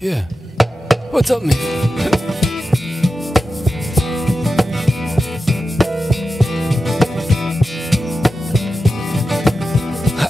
Yeah. What's up, man?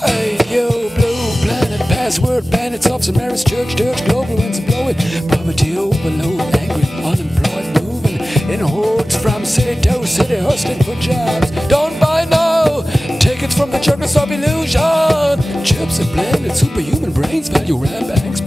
Hey, yo, blue planet, password bandits, of St. Mary's church, church, global winds blowing. Poverty overload, angry, unemployed, moving in hordes from city to city, hustling for jobs. Don't buy now, tickets from the jungles of illusion. Chips and blended, superhuman brains, value ram banks,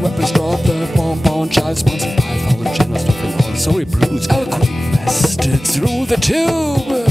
weapons, drop the bomb, bomb, child sponsored by fallen channels, stuffing all sorry bruce. Eloquent bastards through the tube.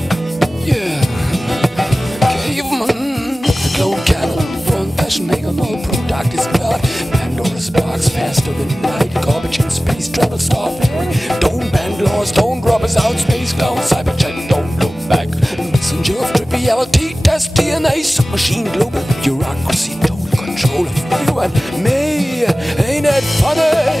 Don't bend laws, don't drop us out, space clown, cyberjet, don't look back. Messenger of triviality, test DNA, submachine, global bureaucracy, total control of you and me. Ain't it funny?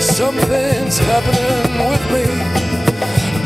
Something's happening with me.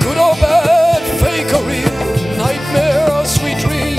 Good or bad, fake or real, nightmare or sweet dream.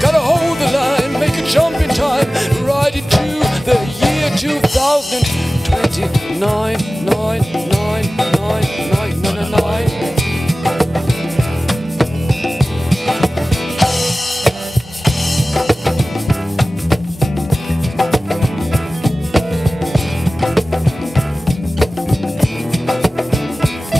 Gotta hold the line, make a jump in time, right into the year 2029.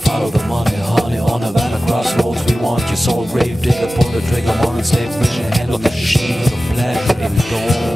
follow the money, honey, on Havanna crossroads. We want your soul, grave digger, pull the trigger, morning slave, hand handle the machine of pleasure in the door.